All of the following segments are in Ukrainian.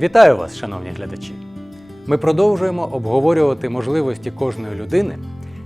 Вітаю вас, шановні глядачі! Ми продовжуємо обговорювати можливості кожної людини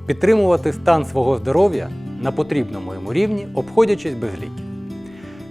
підтримувати стан свого здоров'я на потрібному йому рівні, обходячись без ліків.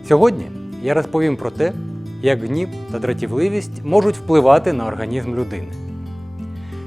Сьогодні я розповім про те, як гнів та дратівливість можуть впливати на організм людини.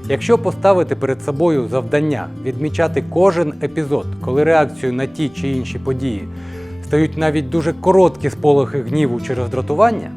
Якщо поставити перед собою завдання відмічати кожен епізод, коли реакцією на ті чи інші події стають навіть дуже короткі сполохи гніву чи роздратування,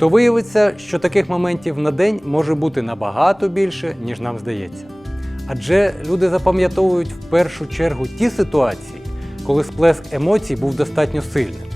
то виявиться, що таких моментів на день може бути набагато більше, ніж нам здається. Адже люди запам'ятовують в першу чергу ті ситуації, коли сплеск емоцій був достатньо сильним.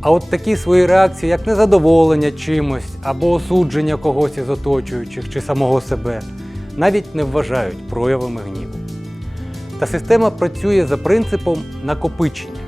А от такі свої реакції, як незадоволення чимось або осудження когось із оточуючих чи самого себе, навіть не вважають проявами гніву. Та система працює за принципом накопичення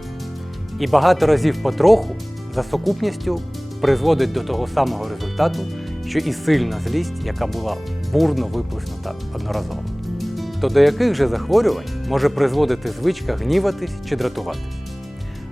і багато разів потроху за сукупністю призводить до того самого результату, що і сильна злість, яка була бурно виплеснута одноразово. То до яких же захворювань може призводити звичка гніватись чи дратуватись?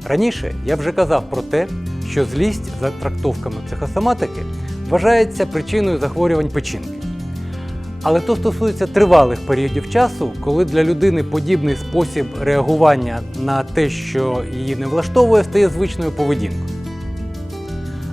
Раніше я вже казав про те, що злість за трактовками психосоматики вважається причиною захворювань печінки. Але то стосується тривалих періодів часу, коли для людини подібний спосіб реагування на те, що її не влаштовує, стає звичною поведінкою.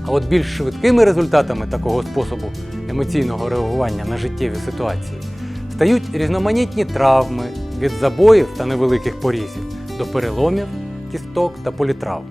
А от більш швидкими результатами такого способу емоційного реагування на життєві ситуації стають різноманітні травми від забоїв та невеликих порізів до переломів, кісток та політравм.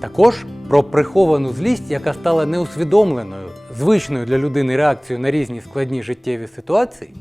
Також про приховану злість, яка стала неусвідомленою, звичною для людини реакцією на різні складні життєві ситуації,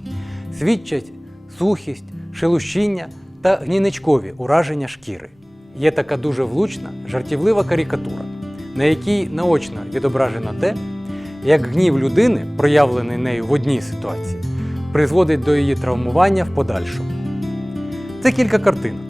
свідчать сухість, шелущіння та гніничкові ураження шкіри. Є така дуже влучна, жартівлива карикатура, на якій наочно відображено те, як гнів людини, проявлений нею в одній ситуації, призводить до її травмування в подальшому. Це кілька картинок.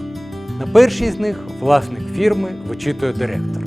На першій з них власник фірми вичитує директора.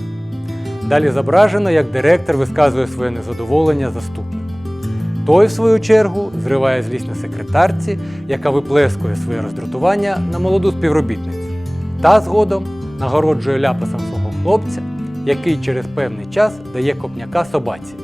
Далі зображено, як директор висказує своє незадоволення заступнику. Той, в свою чергу, зриває злість на секретарці, яка виплескує своє роздратування на молоду співробітницю. Та згодом нагороджує ляпасом свого хлопця, який через певний час дає копняка собаці.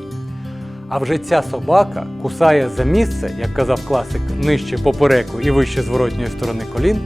А вже ця собака кусає за місце, як казав класик, нижче попереку і вище зворотньої сторони колін,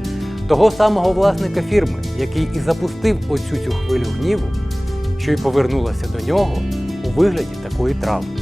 того самого власника фірми, який і запустив оцю цю хвилю гніву, що й повернулася до нього у вигляді такої травми.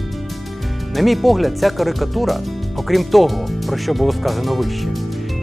На мій погляд, ця карикатура, окрім того, про що було сказано вище,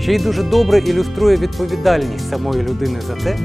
ще й дуже добре ілюструє відповідальність самої людини за те,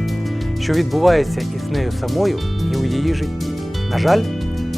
що відбувається із нею самою і у її житті. На жаль,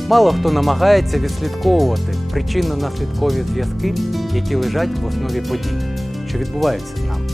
мало хто намагається відслідковувати причинно-наслідкові зв'язки, які лежать в основі подій, що відбуваються з нами.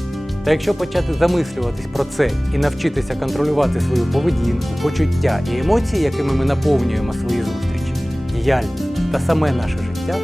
Та якщо почати замислюватись про це і навчитися контролювати свою поведінку, почуття і емоції, якими ми наповнюємо свої зустрічі, діяльність та саме наше життя,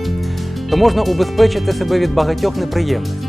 то можна убезпечити себе від багатьох неприємностей.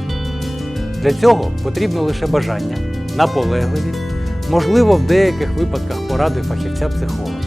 Для цього потрібно лише бажання, наполегливість, можливо, в деяких випадках поради фахівця-психолога.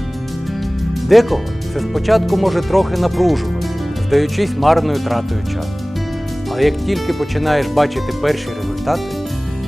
Декого це спочатку може трохи напружувати, здаючись марною тратою часу. Але як тільки починаєш бачити перші результати,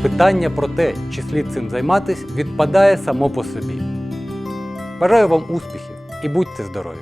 питання про те, чи слід цим займатися, відпадає само по собі. Бажаю вам успіхів і будьте здорові!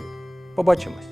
Побачимось!